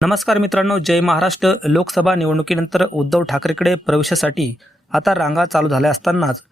नमस्कार मित्रांनो जय महाराष्ट्र. लोकसभा निवडणुकीनंतर उद्धव ठाकरेकडे प्रवेशासाठी आता रांगा चालू झाल्या असतानाच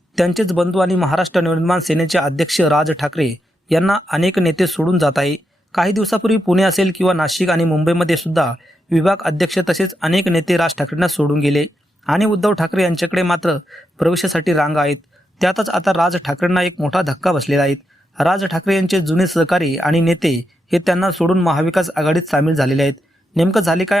त्यांचेच बंधू आणि महाराष्ट्र नवनिर्माण सेनेचे अध्यक्ष राज ठाकरे यांना अनेक नेते सोडून जात आहे. काही दिवसापूर्वी पुणे असेल किंवा नाशिक आणि मुंबईमध्ये सुद्धा विभाग अध्यक्ष तसेच अनेक नेते राज ठाकरेंना सोडून गेले. आणि उद्धव ठाकरे यांच्याकडे मात्र प्रवेशासाठी रांगा आहेत. त्यातच आता राज ठाकरेंना एक मोठा धक्का बसलेला आहे. राज ठाकरे यांचे जुने सहकारी आणि नेते हे त्यांना सोडून महाविकास आघाडीत सामील झालेले आहेत. नेमकं झाले काय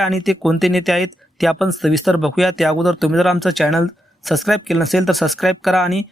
आणि ते कोणते नेते आहेत ते आपण सविस्तर बघूया. त्या अगोदर तुम्ही जर आमचं चॅनल सबस्क्राईब केलं नसेल तर सबस्क्राईब करा आणि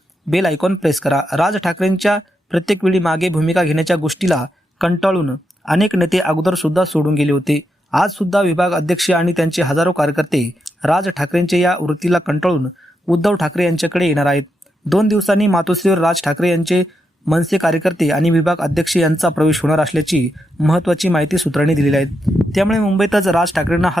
बेल आयकॉन प्रेस करा. राज ठाकरेंच्या प्रत्येक वेळी मागे भूमिका घेण्याच्या गोष्टीला कंटाळून अनेक नेते अगोदर सुद्धा सोडून गेले होते. आज सुद्धा विभाग अध्यक्ष आणि त्यांचे हजारो कार्यकर्ते राज ठाकरेंच्या या वृत्तीला कंटाळून उद्धव ठाकरे यांच्याकडे येणार आहेत. दोन दिवसांनी मातोश्रीवर राज ठाकरे यांचे मनसे कार्यकर्ते आणि विभाग अध्यक्ष यांचा प्रवेश होणार असल्याची महत्त्वाची माहिती सूत्रांनी दिलेली आहे. त्यामुळे मुंबईतच राज ठाकरेंना हा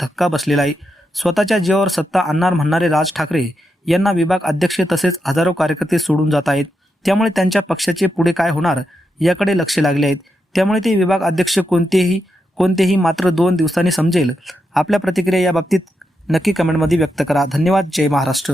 धक्का बसलेला आहे. स्वतःच्या जीवावर सत्ता आणणार म्हणणारे राज ठाकरे यांना विभाग अध्यक्ष तसेच हजारो कार्यकर्ते सोडून जात आहेत. त्यामुळे त्यांच्या पक्षाचे पुढे काय होणार याकडे लक्ष लागले आहेत. त्यामुळे ते विभाग अध्यक्ष कोणतेही कोणतेही मात्र दोन दिवसांनी समजेल. आपल्या प्रतिक्रिया या बाबतीत नक्की कमेंटमध्ये व्यक्त करा. धन्यवाद. जय महाराष्ट्र.